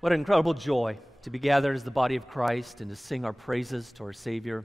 What an incredible joy to be gathered as the body of Christ and to sing our praises to our Savior.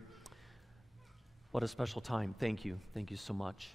What a special time. Thank you. Thank you so much.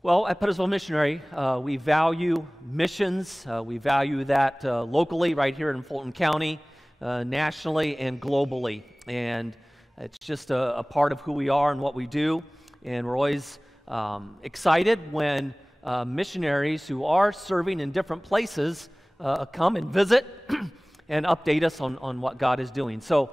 Well, at Pettisville Missionary, uh, we value missions. Uh, we value that uh, locally, right here in Fulton County, uh, nationally, and globally. And it's just a, a, part of who we are and what we do. And we're always um, excited when uh, missionaries who are serving in different places uh, come and visit and update us on, on what God is doing. So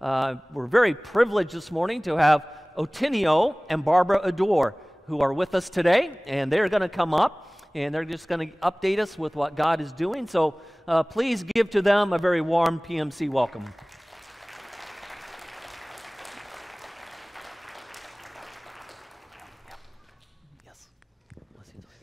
uh, we're very privileged this morning to have Otinio and Barbara Adore who are with us today, and they're going to come up and they're just going to update us with what God is doing. So uh, please give to them a very warm PMC welcome.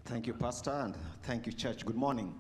Thank you, Pastor, and thank you, church. Good morning.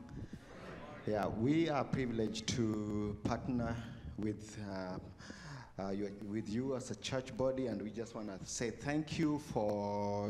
Yeah, we are privileged to partner with, uh, uh, you, with you as a church body, and we just want to say thank you for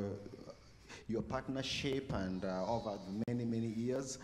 your partnership and uh, over many, many years.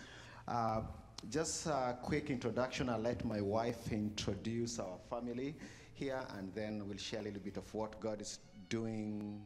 Uh, just a quick introduction. I'll let my wife introduce our family here, and then we'll share a little bit of what God is doing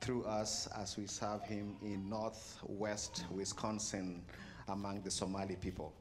through us as we serve Him in northwest Wisconsin among the Somali people.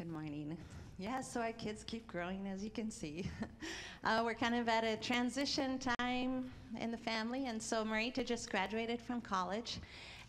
Good morning. Yeah, so our kids keep growing, as you can see. uh, we're kind of at a transition time in the family, and so Marita just graduated from college,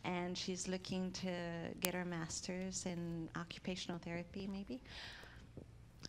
and she's looking to get her master's in occupational therapy, maybe.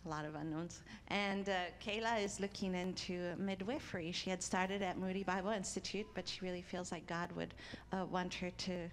A lot of unknowns. And uh, Kayla is looking into midwifery. She had started at Moody Bible Institute, but she really feels like God would uh, want her to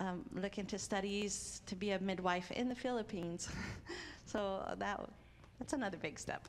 um, look into studies to be a midwife in the Philippines. so that that's another big step.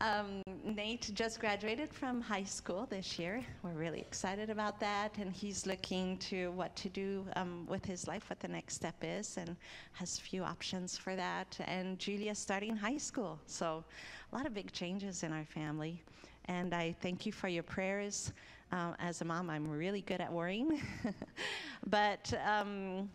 Um, Nate just graduated from high school this year. We're really excited about that, and he's looking to what to do um, with his life, what the next step is, and has few options for that. And Julia's starting high school, so a lot of big changes in our family. And I thank you for your prayers. Um, as a mom, I'm really good at worrying. but um,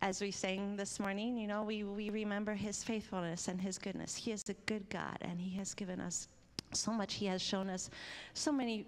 as we sang this morning, you know, we, we remember his faithfulness and his goodness. He is a good God, and he has given us so much. He has shown us so many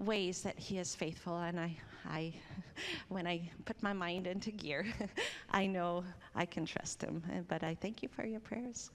ways that he is faithful. And I, I when I put my mind into gear, I know I can trust him. But I thank you for your prayers.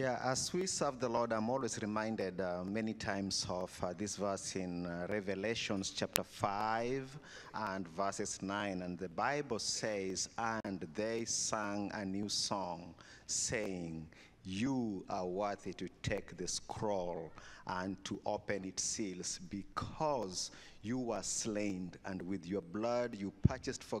Yeah, as we serve the Lord, I'm always reminded uh, many times of uh, this verse in uh, Revelations chapter 5 and verses 9. And the Bible says, And they sang a new song, saying, You are worthy to take the scroll and to open its seals, because you were slain, and with your blood you purchased for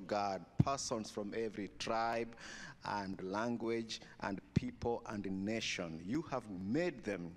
God persons from every tribe and language and people and nation. You have made them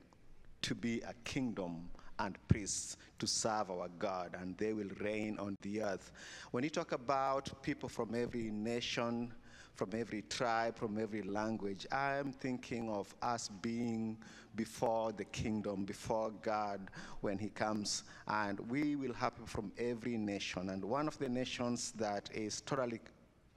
to be a kingdom and priests to serve our God, and they will reign on the earth. When you talk about people from every nation, from every tribe, from every language, I am thinking of us being before the kingdom, before God when He comes, and we will have from every nation. And one of the nations that is totally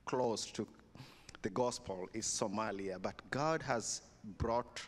close to the gospel is Somalia, but God has brought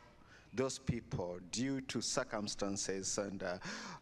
those people due to circumstances and uh,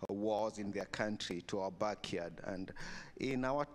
wars in their country to our backyard. And in our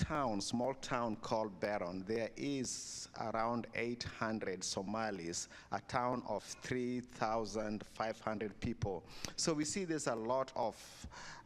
town, small town called Barron, there is around 800 Somalis, a town of 3,500 people. So we see there's a lot of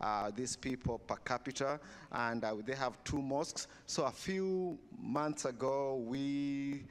uh, these people per capita, and uh, they have two mosques. So a few months ago, we,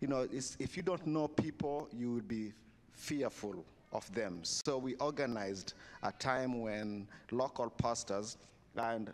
you know, if you don't know people, you would be fearful of them. So we organized a time when local pastors and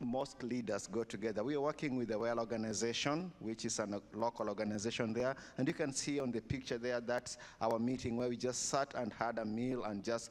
most leaders go together. We are working with the Well Organization, which is a local organization there. And you can see on the picture there, that's our meeting where we just sat and had a meal and just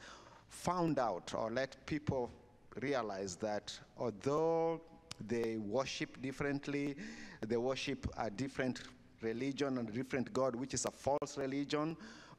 found out or let people realize that although they worship differently, they worship a different religion and different God, which is a false religion,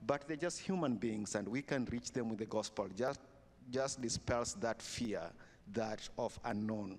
but they're just human beings and we can reach them with the gospel. Just, just dispels that fear that of unknown.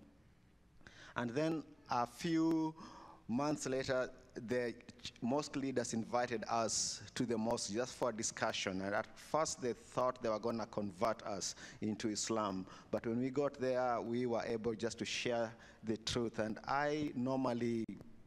And then a few months later, the mosque leaders invited us to the mosque just for discussion. And at first, they thought they were going to convert us into Islam. But when we got there, we were able just to share the truth. And I normally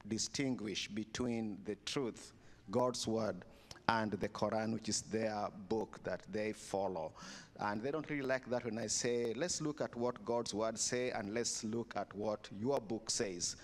distinguish between the truth, God's word, and the Quran, which is their book that they follow. And they don't really like that when I say, let's look at what God's word say and let's look at what your book says.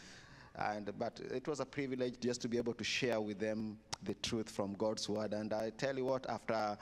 And, but it was a privilege just to be able to share with them the truth from God's word. And I tell you what, after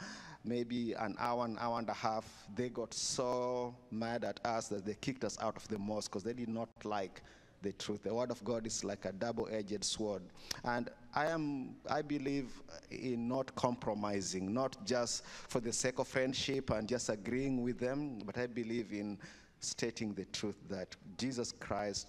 maybe an hour, an hour and a half, they got so mad at us that they kicked us out of the mosque because they did not like the truth. The word of God is like a double-edged sword. And I am I believe in not compromising, not just for the sake of friendship and just agreeing with them, but I believe in stating the truth that Jesus Christ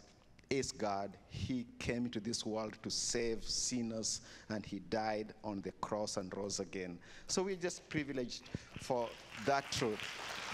is God. He came into this world to save sinners and he died on the cross and rose again. So we're just privileged for that truth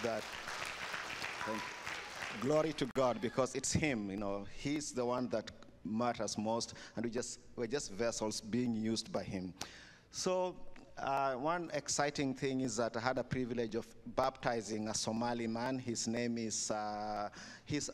that. Glory to God because it's Him, you know, He's the one that matters most, and we just we're just vessels being used by Him. So uh, one exciting thing is that I had a privilege of baptizing a Somali man. His name is uh, his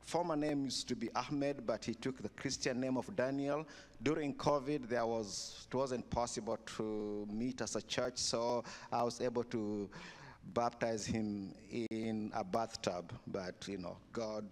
former name used to be Ahmed, but he took the Christian name of Daniel. During COVID, there was it wasn't possible to meet as a church, so I was able to baptize him in a bathtub. But you know, God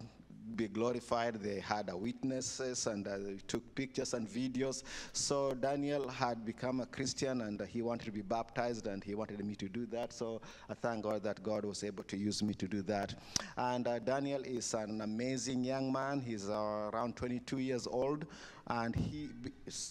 be glorified. They had witnesses and uh, took pictures and videos. So Daniel had become a Christian and he wanted to be baptized and he wanted me to do that. So I thank God that God was able to use me to do that. And uh, Daniel is an amazing young man. He's uh, around 22 years old and he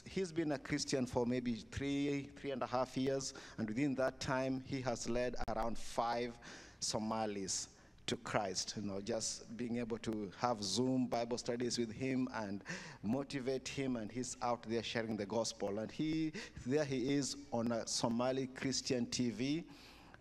he's been a Christian for maybe three three and a half years. And within that time, he has led around five Somalis to Christ. You know, just being able to have Zoom Bible studies with him and motivate him, and he's out there sharing the gospel. And he, there he is on a Somali Christian TV.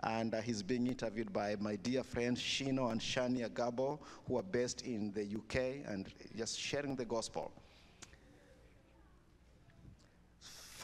And uh, he's being interviewed by my dear friends Shino and Shania Gabo, who are based in the UK, and just sharing the gospel.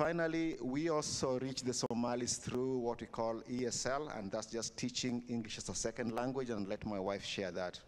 Finally, we also reach the Somalis through what we call ESL, and that's just teaching English as a second language, and let my wife share that.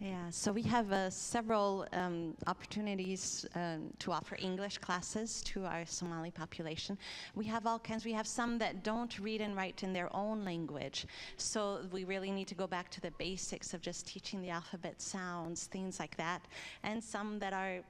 Yeah, so we have uh, several um, opportunities um, to offer English classes to our Somali population. We have all kinds. We have some that don't read and write in their own language, so we really need to go back to the basics of just teaching the alphabet sounds, things like that, and some that are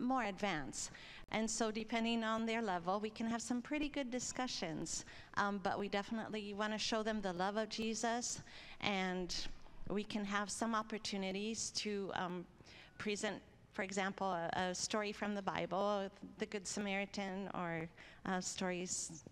more advanced. And so, depending on their level, we can have some pretty good discussions. Um, but we definitely want to show them the love of Jesus and we can have some opportunities to um, present, for example, a, a, story from the Bible, the Good Samaritan, or uh, stories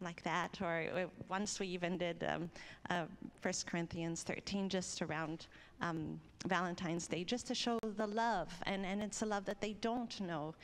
like that. Or uh, once we even did um, uh, 1 Corinthians 13 just around um, Valentine's Day, just to show the love. And, and it's a love that they don't know.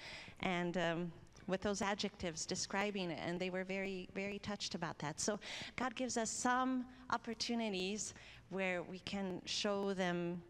And um, with those adjectives describing it, and they were very, very touched about that. So God gives us some opportunities where we can show them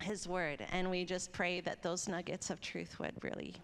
His Word, and we just pray that those nuggets of truth would really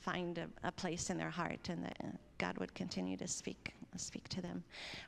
find a, a place in their heart, and that God would continue to speak speak to them.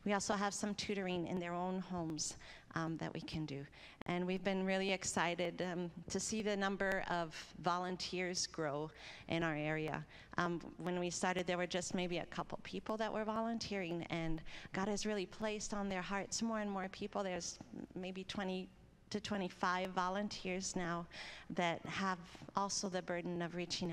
We also have some tutoring in their own homes um, that we can do. And we've been really excited um, to see the number of volunteers grow in our area. Um, when we started, there were just maybe a couple people that were volunteering, and God has really placed on their hearts more and more people. There's maybe 20 to 25 volunteers now that have also the burden of reaching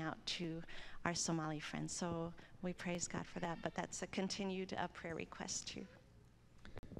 out to our Somali friends. So we praise God for that, but that's a continued uh, prayer request too.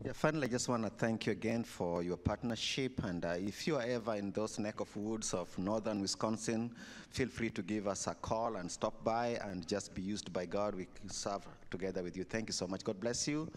Yeah, finally, I just want to thank you again for your partnership. And uh, if you are ever in those neck of woods of northern Wisconsin, feel free to give us a call and stop by and just be used by God. We can serve together with you. Thank you so much. God bless you.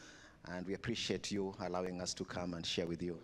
And we appreciate you allowing us to come and share with you.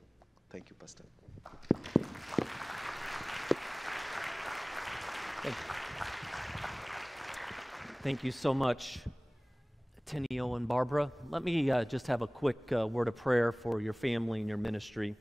Thank you, Pastor. Thank you. Thank you so much, Tenio and Barbara. Let me uh, just have a quick uh, word of prayer for your family and your ministry.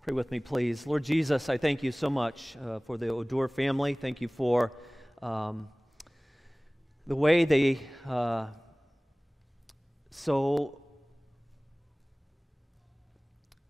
Pray with me, please. Lord Jesus, I thank you so much uh, for the Odor family. Thank you for um, the way they uh, so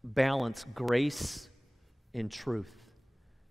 balance grace and truth,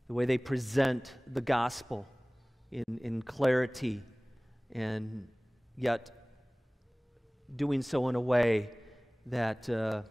the way they present the gospel in, in clarity and yet doing so in a way that uh,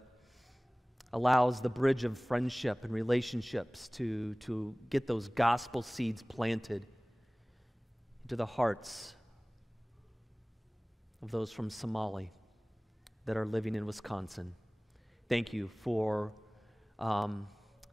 allows the bridge of friendship and relationships to, to get those gospel seeds planted into the hearts of those from Somali that are living in Wisconsin. Thank you for um,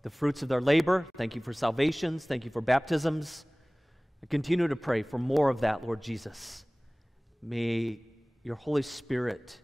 the fruits of their labor. Thank you for salvations. Thank you for baptisms. I continue to pray for more of that, Lord Jesus. May your Holy Spirit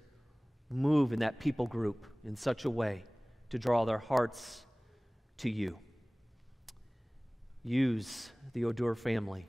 move in that people group in such a way to draw their hearts to you. Use the Odur family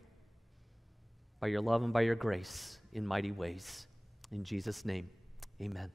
by your love and by your grace in mighty ways. In Jesus' name, amen.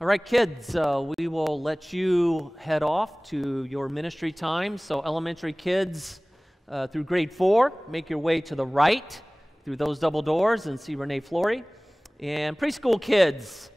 All right, kids, uh, we will let you head off to your ministry time. So, elementary kids uh, through grade four, make your way to the right through those double doors and see Renee Flory. And preschool kids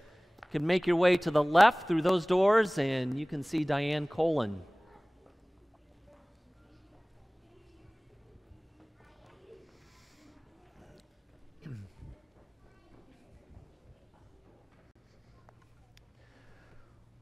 can make your way to the left through those doors and you can see Diane Colon.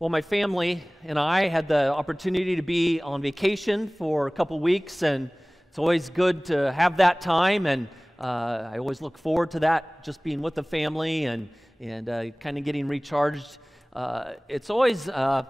Well, my family and I had the opportunity to be on vacation for a couple weeks, and it's always good to have that time. And uh, I always look forward to that, just being with the family and, and uh, kind of getting recharged. Uh, it's always uh,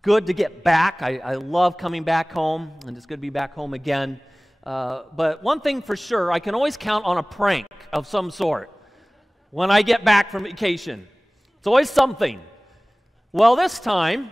good to get back. I, I, love coming back home, and it's good to be back home again. Uh, but one thing for sure, I can always count on a prank of some sort when I get back from vacation. It's always something. Well, this time,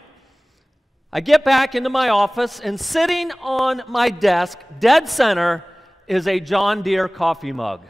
I get back into my office, and sitting on my desk, dead center, is a John Deere coffee mug.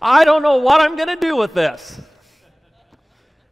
I don't know what I'm going to do with this.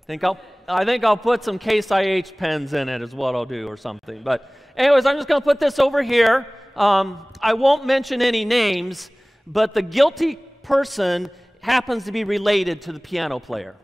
Think I'll, I think I'll put some Case IH pens in it, is what I'll do, or something. But, anyways, I'm just going to put this over here. Um, I won't mention any names, but the guilty person happens to be related to the piano player.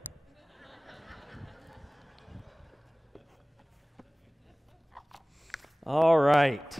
All right.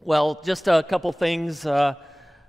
Well, just a couple things uh,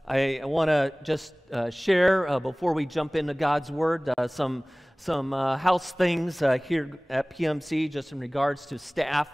I, want to just uh, share uh, before we jump into God's Word. Uh, some some uh, house things uh, here at PMC, just in regards to staff.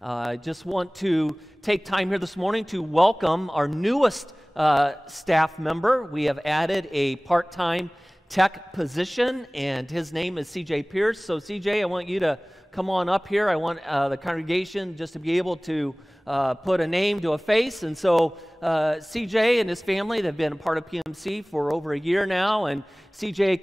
I just want to take time here this morning to welcome our newest uh, staff member. We have added a part time tech position, and his name is CJ Pierce. So, CJ, I want you to come on up here. I want uh, the congregation just to be able to uh, put a name to a face. And so, uh, CJ and his family, they've been a part of PMC for over a year now, and CJ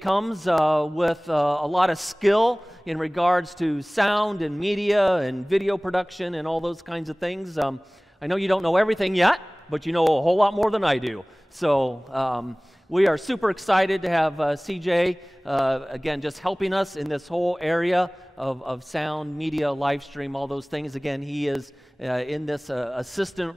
comes uh, with uh, a lot of skill in regards to sound and media and video production and all those kinds of things. Um, I know you don't know everything yet, but you know a whole lot more than I do. So um, we are super excited to have uh, CJ, uh, again, just helping us in this whole area of, of sound, media, live stream, all those things. Again, he is uh, in this uh, assistant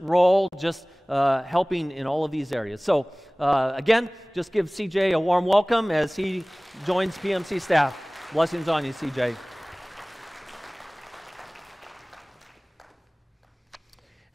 role, just uh, helping in all of these areas. So, uh, again, just give CJ a warm welcome as he joins PMC staff. Blessings on you, CJ.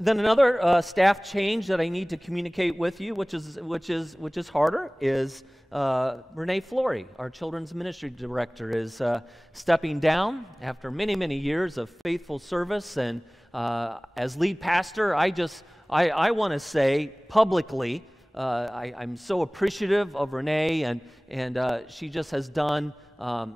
Then another uh, staff change that I need to communicate with you, which is, which is, which is harder, is uh, Renee Flory, our children's ministry director, is uh, stepping down after many, many years of faithful service. And uh, as lead pastor, I just, I, I want to say publicly, uh, I, am so appreciative of Renee, and, and uh, she just has done um,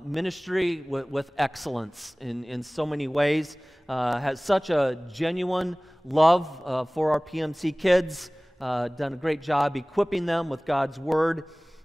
ministry with, with, excellence in, in so many ways, has such a genuine love uh, for our PMC kids, uh, done a great job equipping them with God's Word.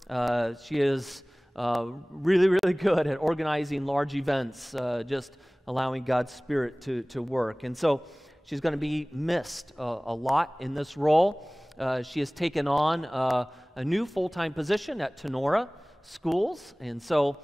Uh, she is uh, really, really good at organizing large events, uh, just allowing God's Spirit to, to work. And so she's going to be missed a lot in this role. she has taken on a new full time position at Tinora Schools, and so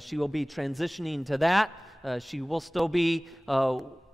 she will be transitioning to that. she will still be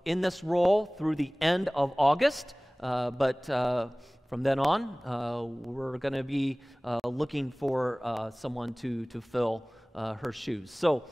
in this role through the end of August. uh, but uh, from then on, uh, we're going to be uh, looking for uh, someone to, to fill uh, her shoes. So,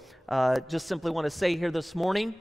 just simply want to say here this morning,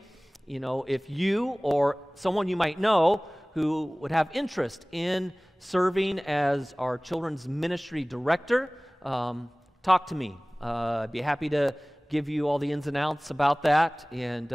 you know, if you or someone you might know who would have interest in serving as our children's ministry director, um, talk to me. I'd be happy to give you all the ins and outs about that and,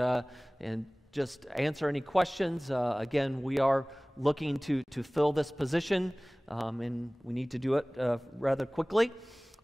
and just answer any questions. again, we are looking to, to fill this position, um, and we need to do it uh, rather quickly.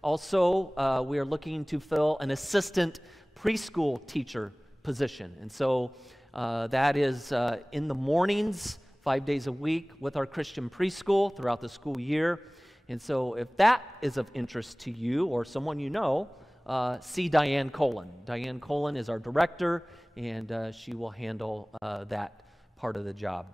Also, uh, we are looking to fill an assistant preschool teacher position. And so uh, that is uh, in the mornings, five days a week, with our Christian preschool throughout the school year. And so if that is of interest to you or someone you know, uh, see Diane Colon. Diane Colon is our director, and uh, she will handle that part of the job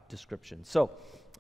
description. So,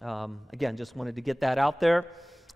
um, again, just wanted to get that out there.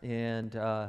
And uh,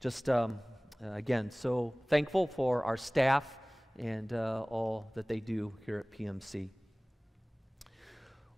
just, um, uh, again, so thankful for our staff and uh, all that they do here at PMC.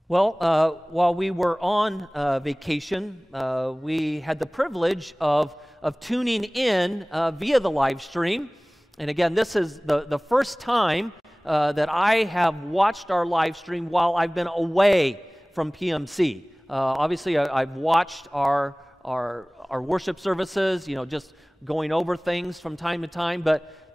Well, uh, while we were on uh, vacation, uh, we had the privilege of, of tuning in via the live stream. And again, this is the, the first time uh, that I have watched our live stream while I've been away from PMC. Uh, obviously, I, have watched our, our, our worship services, you know, just going over things from time to time. But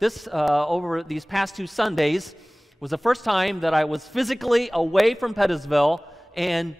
this, uh, over these past two Sundays, was the first time that I was physically away from Pettisville and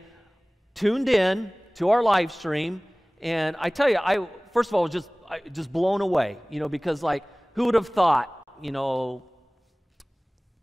tuned in to our live stream. And I tell you, I first of all was just I, just blown away, you know, because like who would have thought, you know,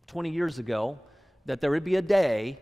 20 years ago that there would be a day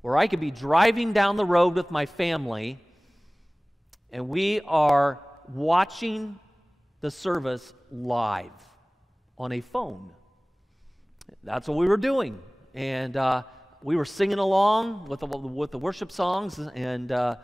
where I could be driving down the road with my family and we are watching the service live on a phone. That's what we were doing. And uh, we were singing along with the, with the worship songs and uh,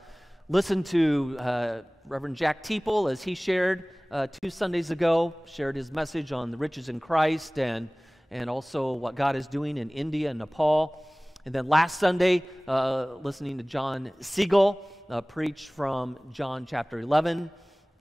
listened to uh, Reverend Jack Teeple as he shared uh, two Sundays ago, shared his message on the riches in Christ and and also what God is doing in India and Nepal. And then last Sunday, uh, listening to John Siegel uh, preach from John chapter 11,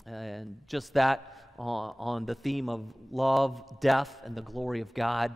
and just that on, on the theme of love, death, and the glory of God.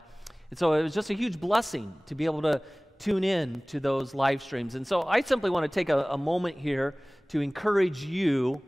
And so it was just a huge blessing to be able to tune in to those live streams. And so I simply want to take a, a moment here to encourage you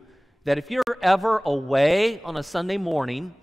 that if you're ever away on a Sunday morning,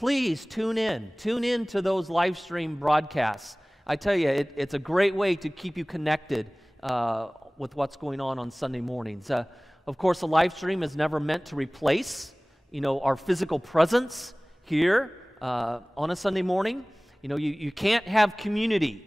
please tune in. Tune in to those live stream broadcasts. I tell you, it, it's a great way to keep you connected uh, with what's going on on Sunday mornings. Uh, of course, a live stream is never meant to replace, you know, our physical presence here uh, on a Sunday morning. You know, you, you can't have community.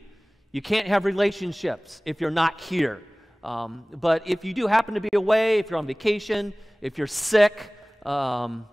You can't have relationships if you're not here. Um, but if you do happen to be away, if you're on vacation, if you're sick, um,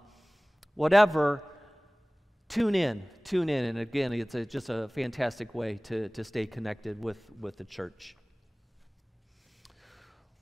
whatever, tune in, tune in. And again, it's a, just a fantastic way to, to stay connected with, with the church.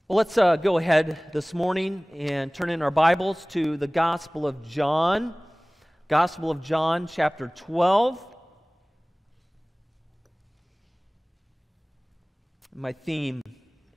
Well, let's uh, go ahead this morning and turn in our Bibles to the Gospel of John. Gospel of John, chapter 12. My theme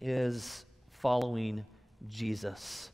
is following Jesus.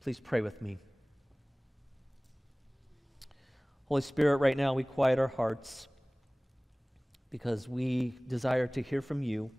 Please pray with me. Holy Spirit, right now we quiet our hearts because we desire to hear from you.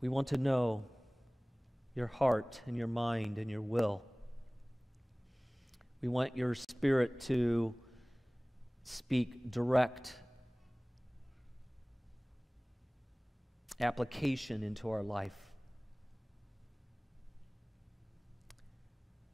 We want to know your heart and your mind and your will. We want your spirit to speak direct application into our life.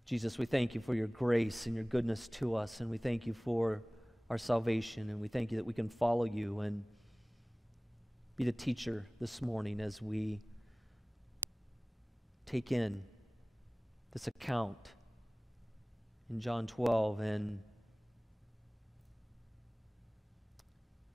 Jesus, we thank you for your grace and your goodness to us, and we thank you for our salvation, and we thank you that we can follow you and be the teacher this morning as we take in this account in John 12 and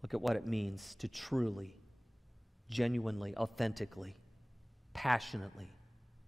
look at what it means to truly, genuinely, authentically, passionately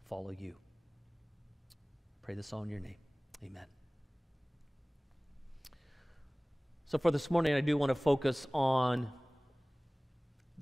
follow you. Pray this all in your name. Amen. So, for this morning, I do want to focus on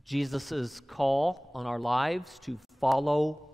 Jesus' call on our lives to follow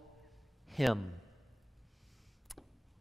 him.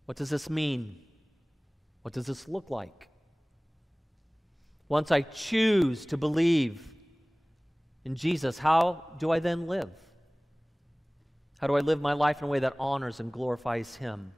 What does this mean? What does this look like? Once I choose to believe in Jesus, how do I then live? How do I live my life in a way that honors and glorifies Him?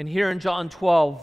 And here in John 12,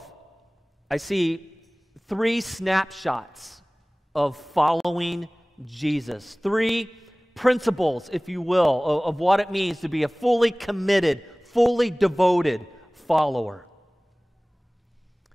I see three snapshots of following Jesus. Three principles, if you will, of, of, what it means to be a fully committed, fully devoted follower.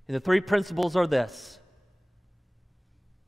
And the three principles are this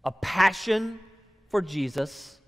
a passion for Jesus,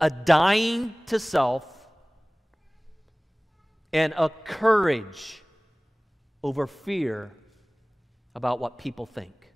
a dying to self, and a courage over fear about what people think.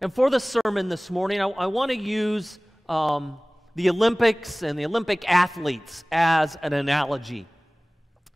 And for the sermon this morning, I, I want to use um, the Olympics and the Olympic athletes as an analogy.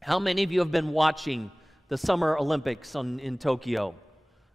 How many of you have been watching the Summer Olympics on, in Tokyo?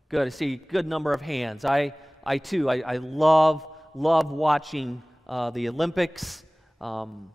Good. I see a good number of hands. I, I too, I, I love, love watching uh, the Olympics. Um,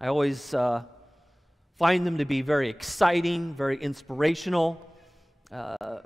I always uh, find them to be very exciting, very inspirational. Uh,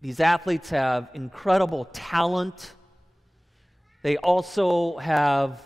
these athletes have incredible talent. They also have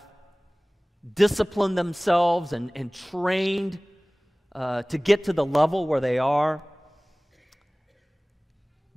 disciplined themselves and, and trained uh, to get to the level where they are.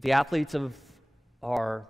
The athletes have, are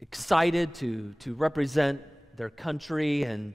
excited to, to represent their country and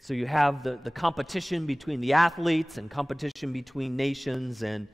so you have the, the competition between the athletes and competition between nations, and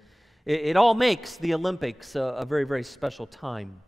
it, it all makes the Olympics a, a very, very special time.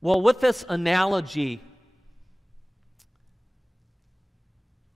Well, with this analogy,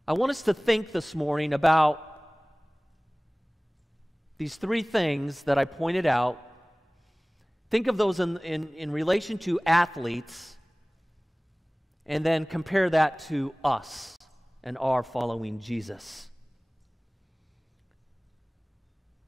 I want us to think this morning about these three things that I pointed out. Think of those in, in, in relation to athletes and then compare that to us and our following Jesus.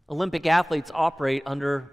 Olympic athletes operate under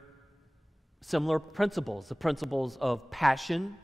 similar principles the principles of passion,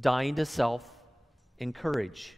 dying to self, and courage.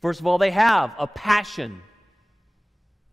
First of all, they have a passion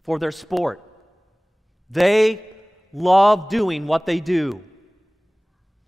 for their sport. They love doing what they do,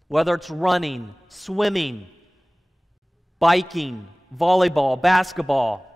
whether it's running, swimming, biking, volleyball, basketball,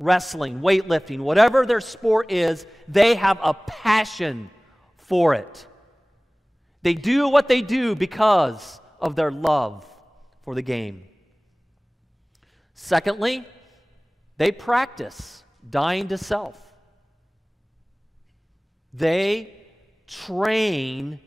wrestling, weightlifting, whatever their sport is, they have a passion for it. They do what they do because of their love for the game. Secondly, they practice dying to self. They train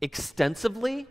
extensively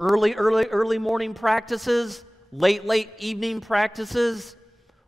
early, early, early morning practices, late, late evening practices,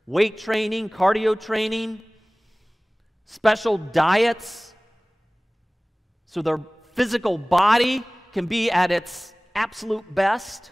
weight training, cardio training, special diets, so their physical body can be at its absolute best.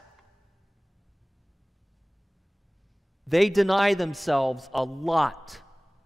They deny themselves a lot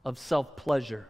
of self pleasure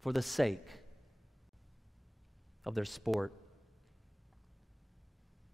for the sake of their sport.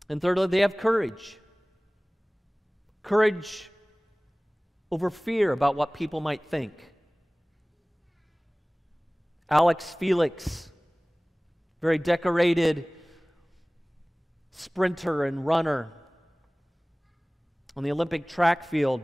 And thirdly, they have courage. Courage over fear about what people might think. Alex Felix, very decorated sprinter and runner on the Olympic track field.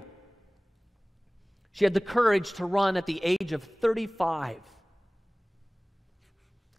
She had the courage to run at the age of 35.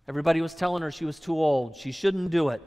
Everybody was telling her she was too old, she shouldn't do it.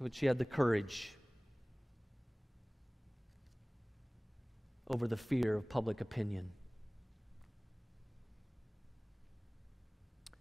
But she had the courage over the fear of public opinion.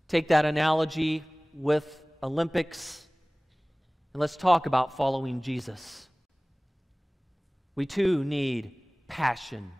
Take that analogy with Olympics, and let's talk about following Jesus. We too need passion.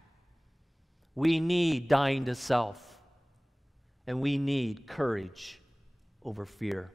We need dying to self. And we need courage over fear.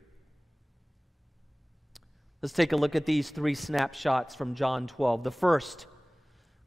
Let's take a look at these three snapshots from John 12. The first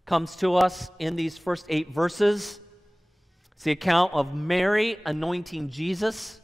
comes to us in these first eight verses. It's the account of Mary anointing Jesus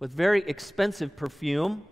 with very expensive perfume.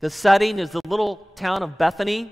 The setting is the little town of Bethany.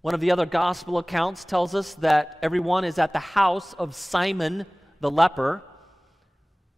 One of the other gospel accounts tells us that everyone is at the house of Simon the leper.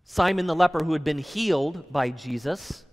Simon the leper who had been healed by Jesus.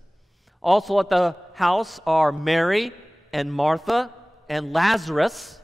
Also at the house are Mary and Martha and Lazarus.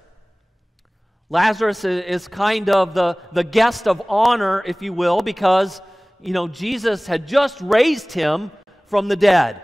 Lazarus is kind of the, the guest of honor, if you will, because, you know, Jesus had just raised him from the dead.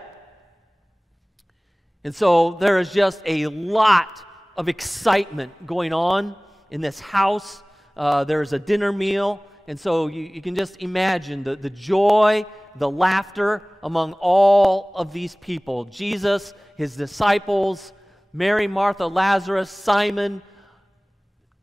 And so there is just a lot of excitement going on in this house. Uh, there's a dinner meal. And so you, you can just imagine the, the joy, the laughter among all of these people Jesus, his disciples, Mary, Martha, Lazarus, Simon,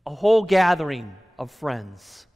a whole gathering of friends.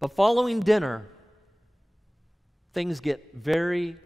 But following dinner, things get very,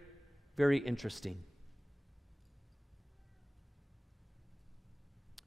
very interesting.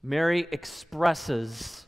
Mary expresses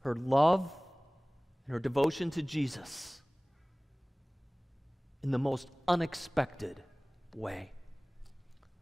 her love and her devotion to Jesus in the most unexpected way.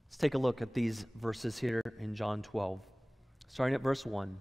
Let's take a look at these verses here in John 12, starting at verse 1.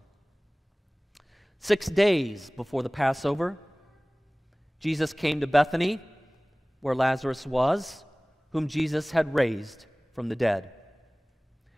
Six days before the Passover, Jesus came to Bethany, where Lazarus was, whom Jesus had raised from the dead.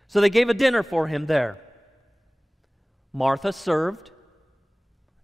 So they gave a dinner for him there. Martha served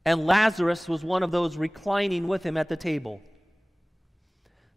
and Lazarus was one of those reclining with him at the table.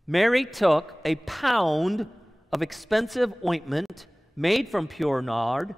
Mary took a pound of expensive ointment made from pure nard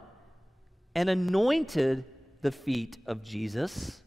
and anointed the feet of Jesus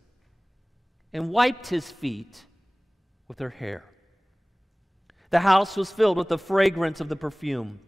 and wiped his feet with her hair. The house was filled with the fragrance of the perfume.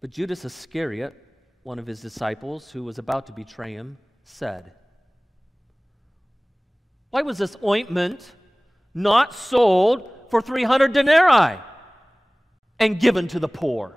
But Judas Iscariot, one of his disciples who was about to betray him, said, why was this ointment not sold for 300 denarii and given to the poor?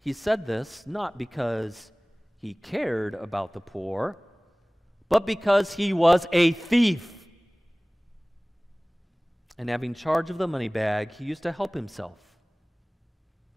He said this not because he cared about the poor, but because he was a thief. And having charge of the money bag, he used to help himself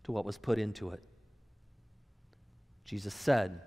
to what was put into it. Jesus said,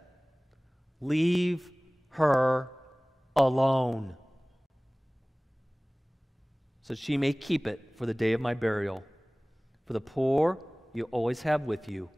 Leave her alone, so she may keep it for the day of my burial. For the poor you always have with you,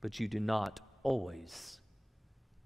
but you do not always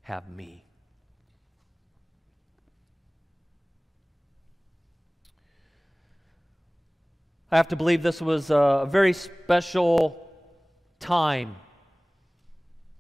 have me. I have to believe this was a very special time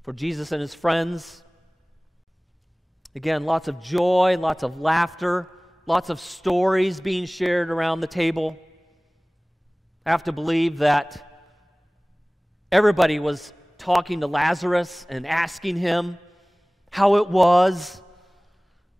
for Jesus and his friends Again, lots of joy, lots of laughter, lots of stories being shared around the table. I have to believe that everybody was talking to Lazarus and asking him how it was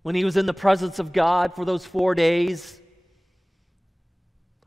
when he was in the presence of God for those four days.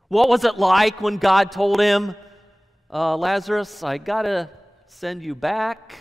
What was it like when God told him, uh, Lazarus, I got to send you back?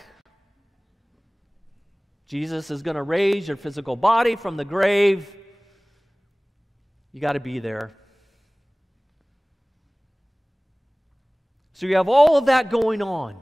Jesus is going to raise your physical body from the grave. You got to be there. So you have all of that going on,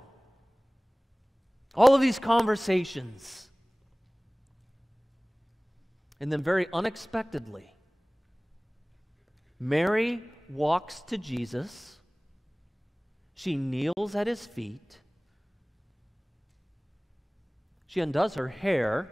all of these conversations. And then, very unexpectedly, Mary walks to Jesus. She kneels at his feet. She undoes her hair,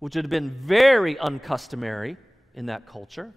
which would have been very uncustomary in that culture.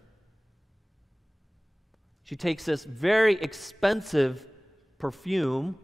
She takes this very expensive perfume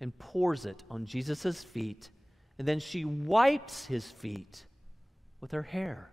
and pours it on Jesus' feet, and then she wipes his feet with her hair.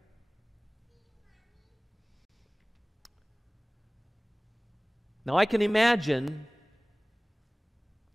Now, I can imagine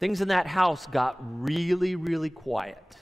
Things in that house got really, really quiet.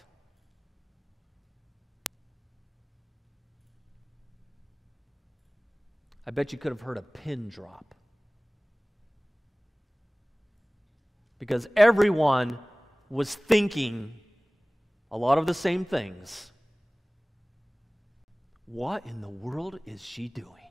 I bet you could have heard a pin drop. Because everyone was thinking a lot of the same things. What in the world is she doing?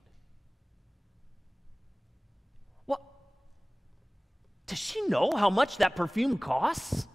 Does she know how much that perfume costs?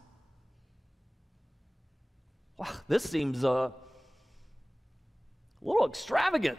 Wow, this seems uh, a little extravagant.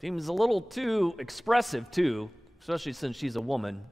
Seems a little too expressive, too, especially since she's a woman.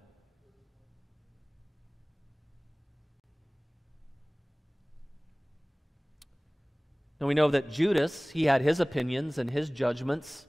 Now we know that Judas, he had his opinions and his judgments,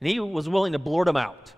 and he was willing to blurt them out.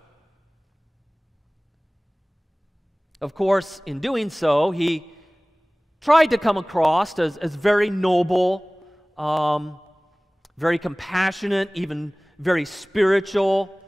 Of course, in doing so, he tried to come across as, as very noble, um, very compassionate, even very spiritual,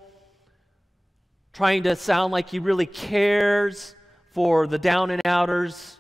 trying to sound like he really cares for the down and outers.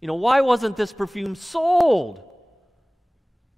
You know, why wasn't this perfume sold?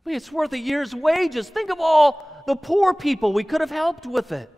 I mean, it's worth a year's wages. Think of all the poor people we could have helped with it.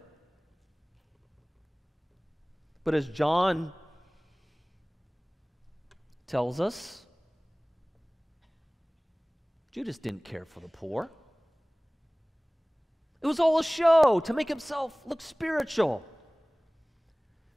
But as John tells us, Judas didn't care for the poor. It was all a show to make himself look spiritual.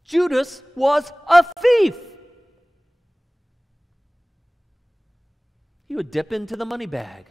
Judas was a thief. He would dip into the money bag.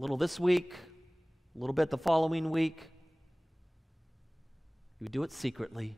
A little this week, a little bit the following week. He would do it secretly,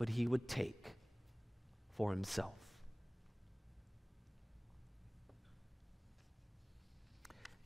but he would take for himself.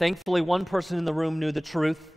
Thankfully, one person in the room knew the truth.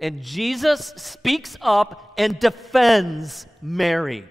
And Jesus speaks up and defends Mary.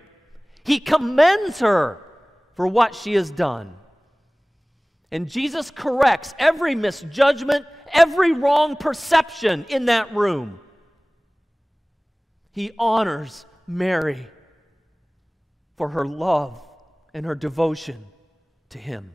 He commends her for what she has done. And Jesus corrects every misjudgment, every wrong perception in that room. He honors Mary for her love and her devotion to Him.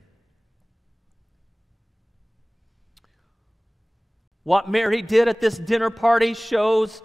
What Mary did at this dinner party shows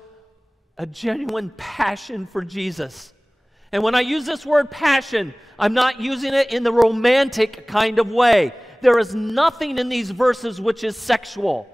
a genuine passion for Jesus. And when I use this word passion, I'm not using it in the romantic kind of way. There is nothing in these verses which is sexual.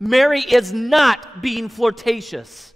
Mary is not being flirtatious.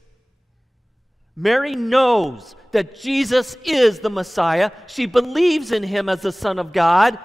Mary knows that Jesus is the Messiah. She believes in him as the Son of God.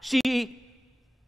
She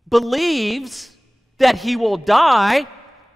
believes that he will die.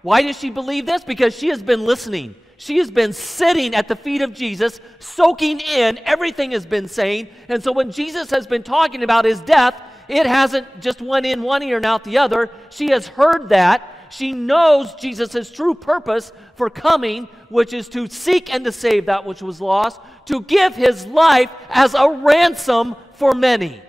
Why does she believe this? Because she has been listening. She has been sitting at the feet of Jesus, soaking in everything has been saying. And so when Jesus has been talking about his death, it hasn't just went in one ear and out the other. She has heard that. She knows Jesus' true purpose for coming, which is to seek and to save that which was lost, to give his life as a ransom for many.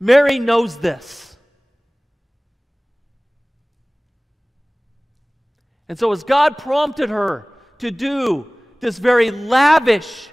Mary knows this. And so, as God prompted her to do this very lavish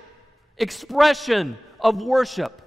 expression of worship,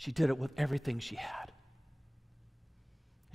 She did it with everything she had.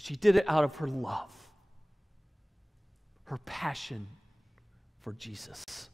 She did it out of her love, her passion for Jesus.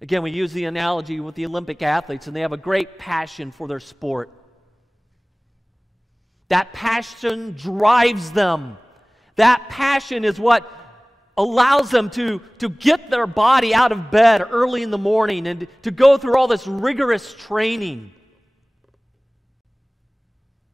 Again, we use the analogy with the Olympic athletes, and they have a great passion for their sport. That passion drives them. That passion is what allows them to, to get their body out of bed early in the morning and to go through all this rigorous training.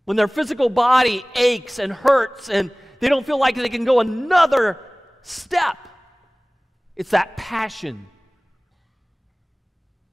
When their physical body aches and hurts and they don't feel like they can go another step, it's that passion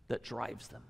that drives them.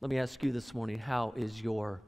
Let me ask you this morning how is your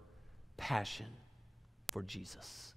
passion for Jesus?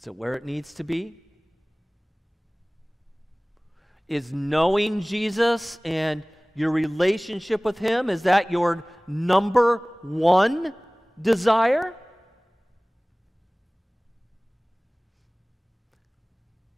Is it where it needs to be? Is knowing Jesus and your relationship with Him, is that your number one desire?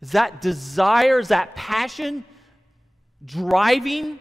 Is that desire, is that passion driving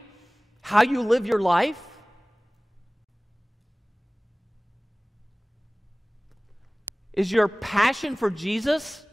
how you live your life? Is your passion for Jesus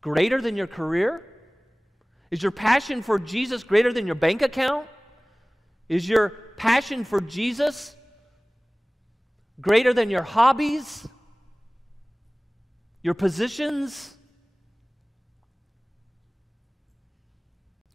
greater than your career? Is your passion for Jesus greater than your bank account? Is your passion for Jesus greater than your hobbies, your positions?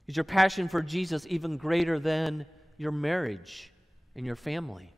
Is your passion for Jesus even greater than your marriage and your family?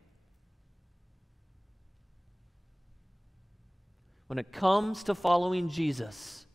When it comes to following Jesus,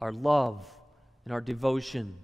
our love and our devotion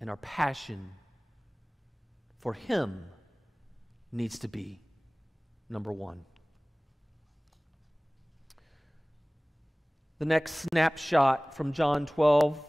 and our passion for Him needs to be number one. The next snapshot from John 12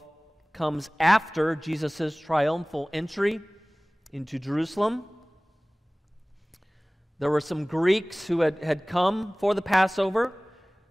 comes after Jesus' triumphal entry into Jerusalem. There were some Greeks who had, had come for the Passover.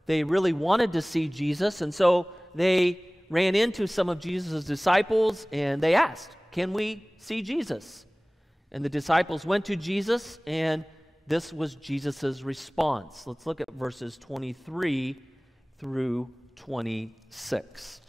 They really wanted to see Jesus, and so they ran into some of Jesus' disciples and they asked, Can we see Jesus? And the disciples went to Jesus, and this was Jesus' response. Let's look at verses 23 through 26.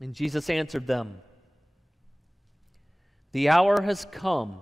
And Jesus answered them The hour has come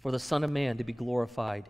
for the Son of Man to be glorified.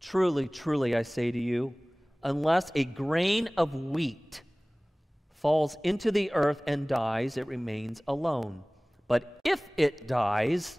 Truly, truly, I say to you, unless a grain of wheat falls into the earth and dies, it remains alone. But if it dies,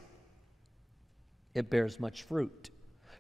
it bears much fruit.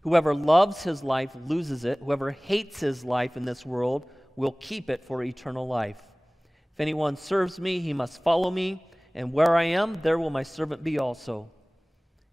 Whoever loves his life loses it. Whoever hates his life in this world will keep it for eternal life. If anyone serves me, he must follow me, and where I am, there will my servant be also.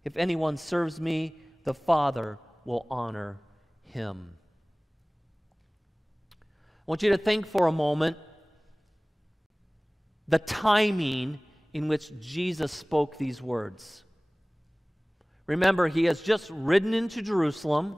If anyone serves me, the Father will honor him. I want you to think for a moment the timing in which Jesus spoke these words. Remember, he has just ridden into Jerusalem.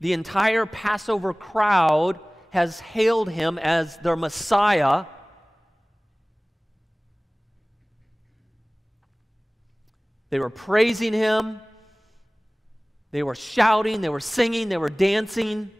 The entire Passover crowd has hailed him as their Messiah. They were praising him, they were shouting, they were singing, they were dancing.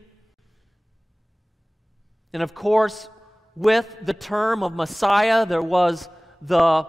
And of course, with the term of Messiah, there was the,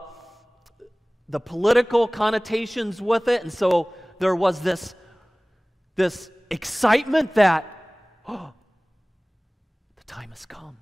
the political connotations with it. And so there was this, this excitement that, oh, time has come.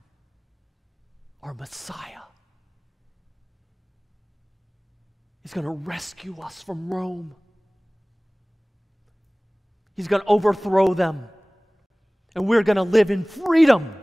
Our Messiah is going to rescue us from Rome. He's going to overthrow them. And we're going to live in freedom.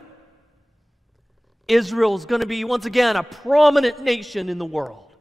Israel is going to be, once again, a prominent nation in the world.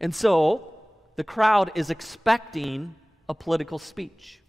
And so the crowd is expecting a political speech.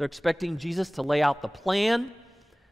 They're expecting Jesus to lay out the plan,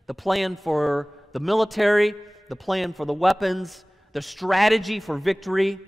the plan for the military, the plan for the weapons, the strategy for victory.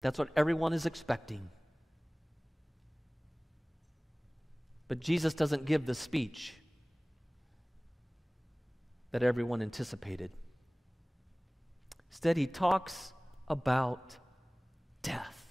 That's what everyone is expecting. But Jesus doesn't give the speech that everyone anticipated. Instead, he talks about death.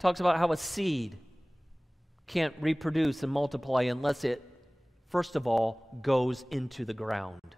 Talks about how a seed can't reproduce and multiply unless it, first of all, goes into the ground.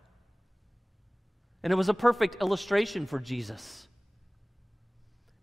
And it was a perfect illustration for Jesus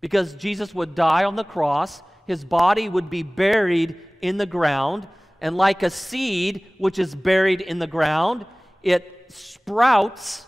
because Jesus would die on the cross, his body would be buried in the ground, and like a seed which is buried in the ground, it sprouts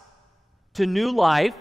to new life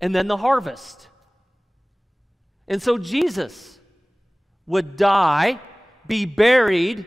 and then the harvest. And so Jesus would die, be buried,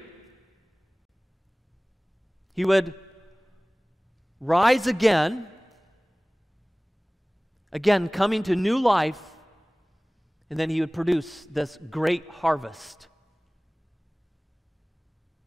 he would rise again again coming to new life, and then he would produce this great harvest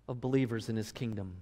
of believers in his kingdom.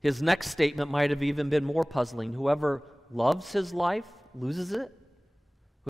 His next statement might have even been more puzzling. Whoever loves his life loses it.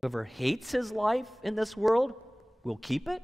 Whoever hates his life in this world will keep it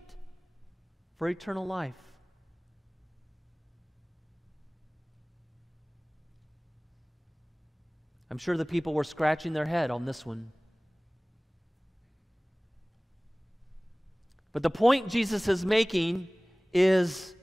for eternal life. I'm sure the people were scratching their head on this one. But the point Jesus is making is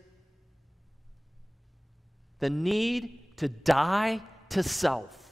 the need to die to self.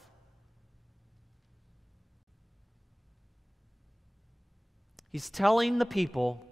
He's telling the people,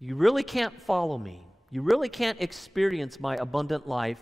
you really can't follow me. You really can't experience my abundant life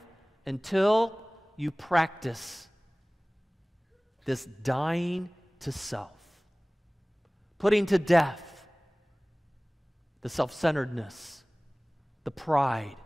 until you practice this dying to self, putting to death the self centeredness, the pride,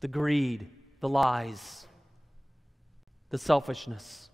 the greed, the lies, the selfishness.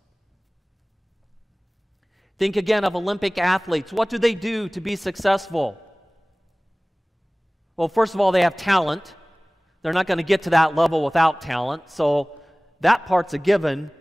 Think again of Olympic athletes. What do they do to be successful? Well, first of all, they have talent. They're not going to get to that level without talent, so that part's a given.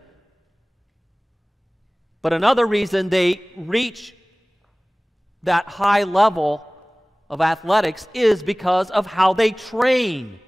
But another reason they reach that high level of athletics is because of how they train,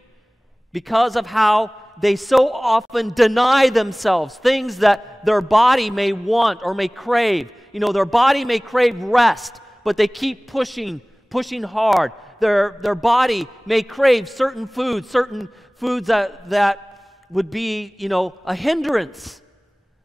because of how they so often deny themselves things that their body may want or may crave. You know, their body may crave rest, but they keep pushing, pushing hard. Their, their body may crave certain foods, certain foods that, that would be, you know, a hindrance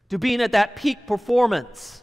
to being at that peak performance.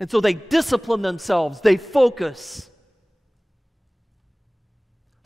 And so they discipline themselves, they focus.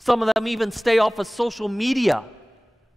Some of them even stay off of social media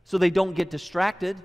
so they don't get distracted.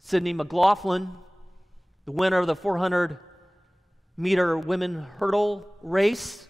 Sydney McLaughlin, the winner of the 400 meter women hurdle race,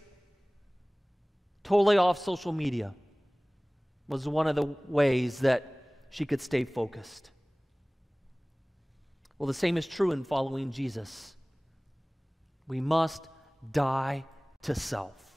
totally off social media, was one of the ways that she could stay focused. Well, the same is true in following Jesus. We must die to self.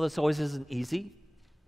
Now, this always isn't easy.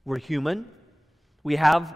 We're human. We have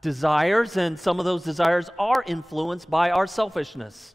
desires, and some of those desires are influenced by our selfishness.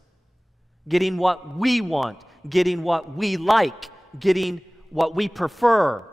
Getting what we want, getting what we like, getting what we prefer,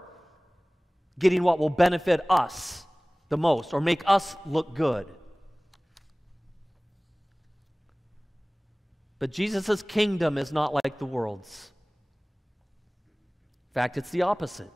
getting what will benefit us the most or make us look good. But Jesus' kingdom is not like the world's. In fact, it's the opposite.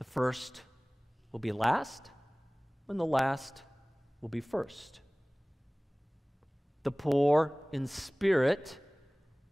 The first will be last, and the last will be first. The poor in spirit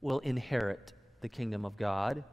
will inherit the kingdom of God.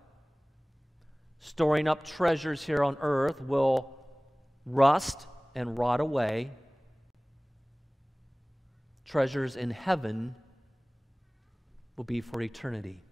Storing up treasures here on earth will rust and rot away treasures in heaven will be for eternity.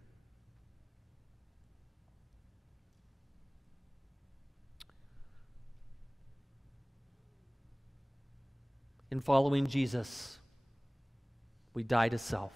In following Jesus, we die to self.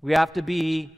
We have to be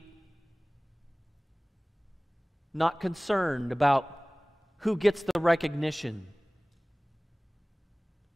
not concerned about who gets the recognition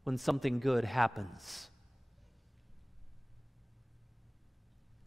when something good happens.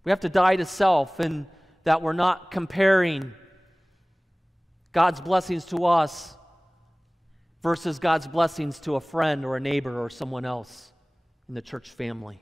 We have to die to self and that we're not comparing God's blessings to us versus God's blessings to a friend or a neighbor or someone else in the church family.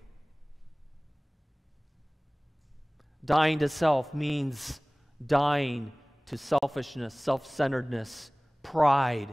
Dying to self means dying to selfishness, self centeredness, pride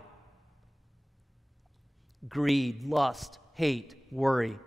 greed, lust, hate, worry.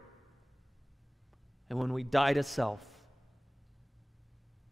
And when we die to self,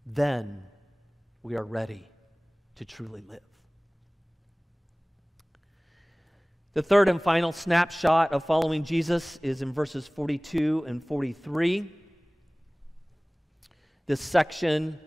then we are ready to truly live. The third and final snapshot of following Jesus is in verses 42 and 43. This section,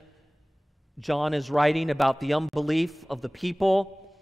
John is writing about the unbelief of the people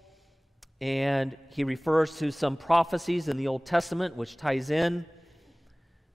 and he refers to some prophecies in the Old Testament, which ties in.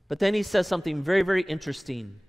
But then he says something very, very interesting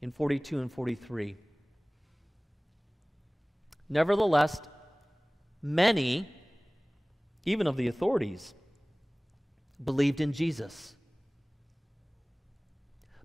in 42 and 43. Nevertheless, many, even of the authorities, believed in Jesus.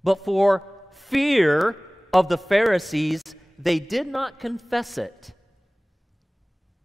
But for fear of the Pharisees, they did not confess it,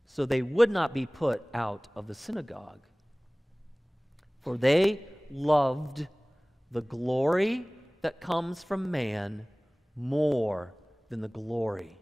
so they would not be put out of the synagogue. For they loved the glory that comes from man more than the glory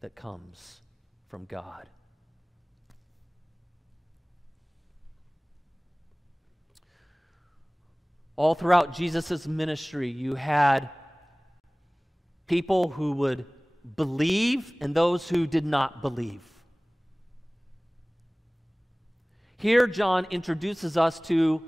that comes from God. All throughout Jesus' ministry, you had people who would believe and those who did not believe. Here, John introduces us to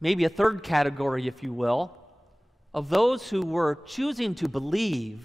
maybe a third category, if you will, of those who were choosing to believe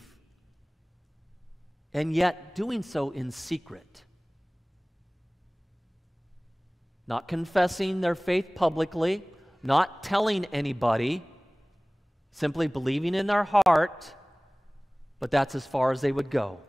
and yet doing so in secret. Not confessing their faith publicly, not telling anybody, simply believing in their heart, but that's as far as they would go.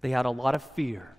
They had a lot of fear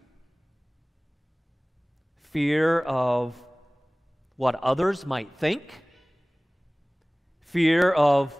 fear of what others might think, fear of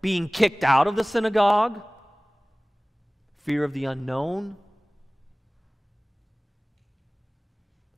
being kicked out of the synagogue, fear of the unknown.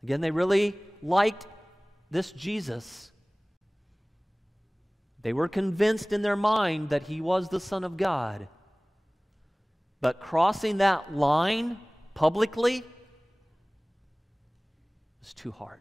Again, they really liked this Jesus. They were convinced in their mind that he was the Son of God. But crossing that line publicly was too hard.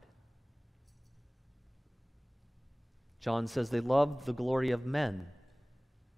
John says they loved the glory of men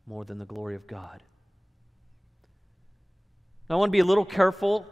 more than the glory of God. Now, I want to be a little careful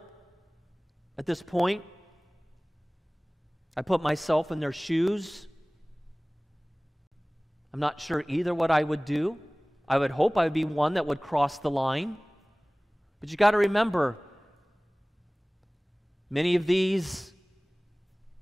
at this point I put myself in their shoes. I'm not sure either what I would do. I would hope I would be one that would cross the line. But you got to remember, many of these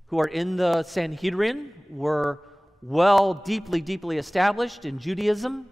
who are in the Sanhedrin were well, deeply, deeply established in Judaism.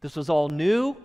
This was all new.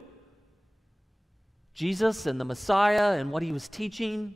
Jesus and the Messiah and what he was teaching.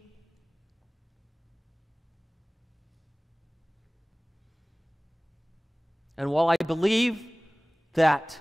And while I believe that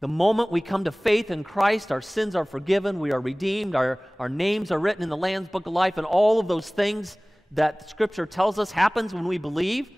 the moment we come to faith in Christ, our sins are forgiven, we are redeemed, our, our names are written in the Lamb's Book of Life, and all of those things that Scripture tells us happens when we believe,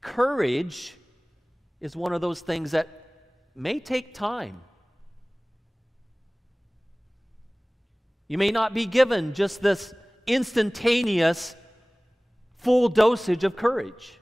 courage is one of those things that may take time. You may not be given just this instantaneous full dosage of courage.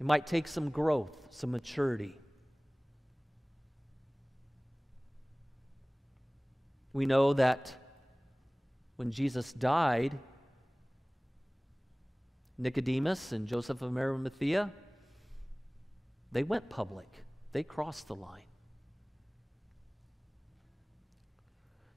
It might take some growth, some maturity. We know that when Jesus died, Nicodemus and Joseph of Arimathea, they went public. They crossed the line.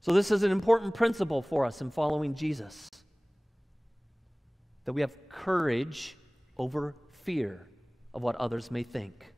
So, this is an important principle for us in following Jesus that we have courage over fear of what others may think.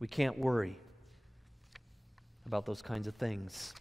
We can't worry about those kinds of things.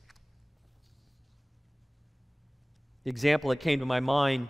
The example that came to my mind,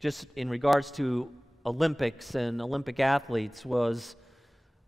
just in regards to Olympics and Olympic athletes, was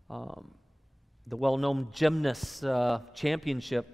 um, the well known gymnast uh, championship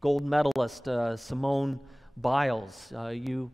gold medalist uh, Simone Biles. Uh, you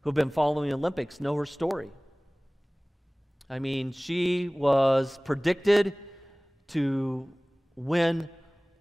who've been following the Olympics know her story. I mean, she was predicted to win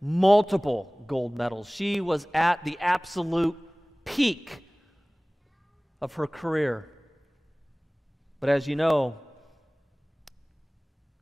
multiple gold medals. She was at the absolute peak of her career. But as you know,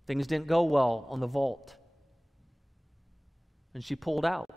things didn't go well on the vault. And she pulled out.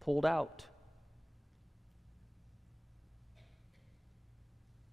Pulled out.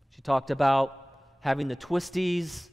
She talked about having the twisties,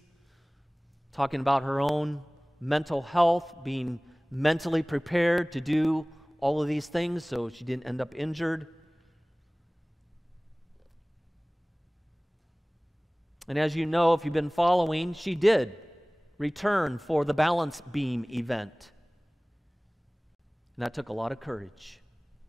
talking about her own mental health, being mentally prepared to do all of these things so she didn't end up injured. And as you know, if you've been following, she did return for the balance beam event. And that took a lot of courage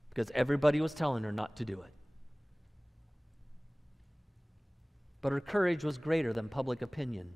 because everybody was telling her not to do it. But her courage was greater than public opinion.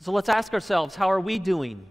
So let's ask ourselves how are we doing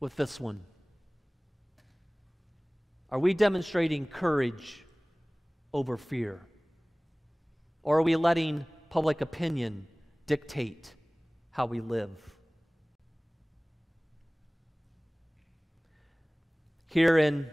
with this one? Are we demonstrating courage over fear? Or are we letting public opinion dictate how we live? Here in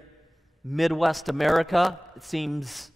Midwest America, it seems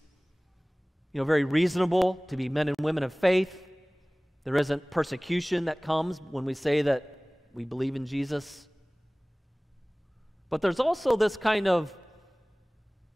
you know, very reasonable to be men and women of faith. There isn't persecution that comes when we say that we believe in Jesus. But there's also this kind of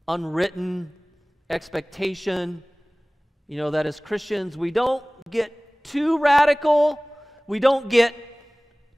unwritten expectation, you know, that as Christians we don't get too radical, we don't get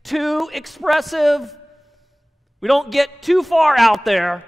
too expressive, we don't get too far out there.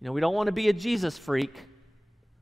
You know, we don't want to be a Jesus freak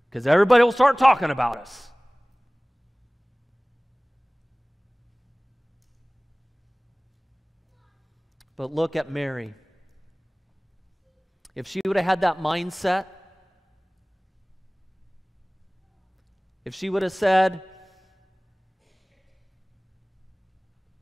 because everybody will start talking about us. But look at Mary. If she would have had that mindset, if she would have said,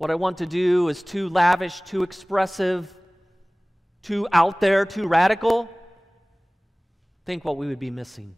What I want to do is too lavish, too expressive, too out there, too radical, think what we would be missing.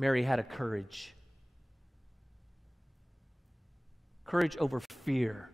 Mary had a courage. Courage over fear.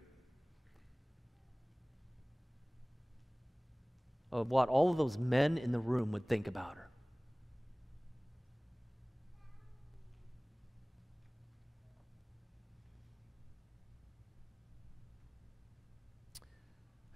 Of what all of those men in the room would think about her.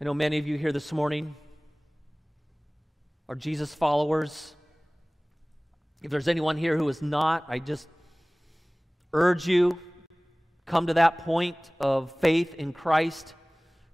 I know many of you here this morning are Jesus followers. If there's anyone here who is not, I just urge you come to that point of faith in Christ,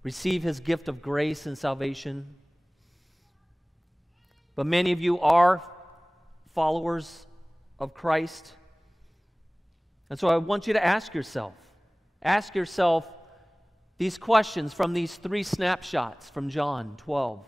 receive his gift of grace and salvation. But many of you are followers of Christ. And so I want you to ask yourself ask yourself these questions from these three snapshots from John 12.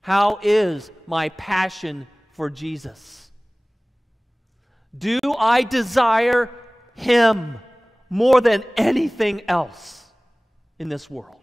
How is my passion for Jesus? Do I desire Him more than anything else in this world?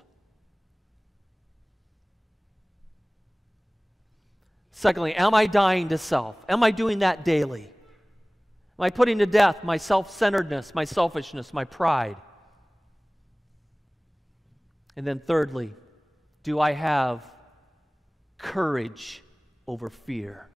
Secondly, am I dying to self? Am I doing that daily? Am I putting to death my self centeredness, my selfishness, my pride? And then, thirdly, do I have courage over fear?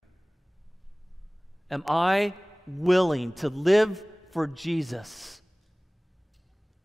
Am I willing to live for Jesus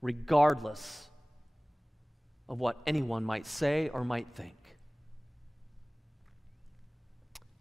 regardless of what anyone might say or might think?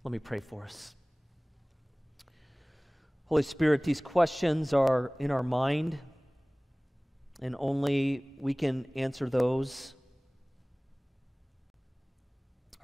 Let me pray for us. Holy Spirit, these questions are in our mind and only we can answer those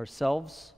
ourselves.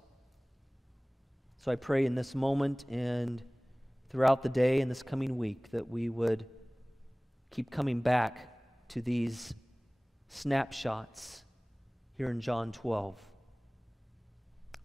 So I pray in this moment and throughout the day and this coming week that we would keep coming back to these snapshots here in John 12. of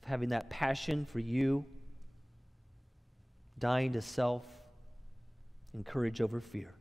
Having that passion for you, dying to self, and courage over fear.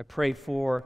I pray for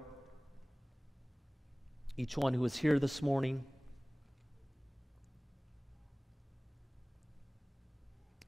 each one who is here this morning,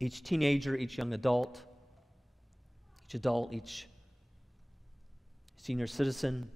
each teenager, each young adult, each adult, each senior citizen,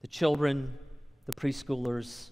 the children, the preschoolers,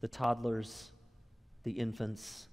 the toddlers, the infants.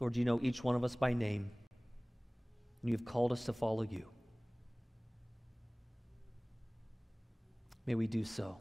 Lord, you know each one of us by name and you've called us to follow you. May we do so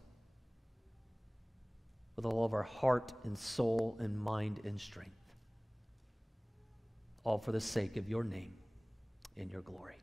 with all of our heart and soul and mind and strength. All for the sake of your name and your glory.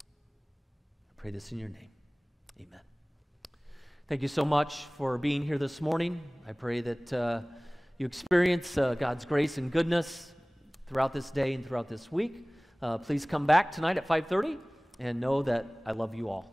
I pray this in your name. Amen. Thank you so much for being here this morning. I pray that uh, you experience uh, God's grace and goodness throughout this day and throughout this week. Uh, please come back tonight at 5:30 and know that I love you all.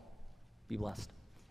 Be blessed.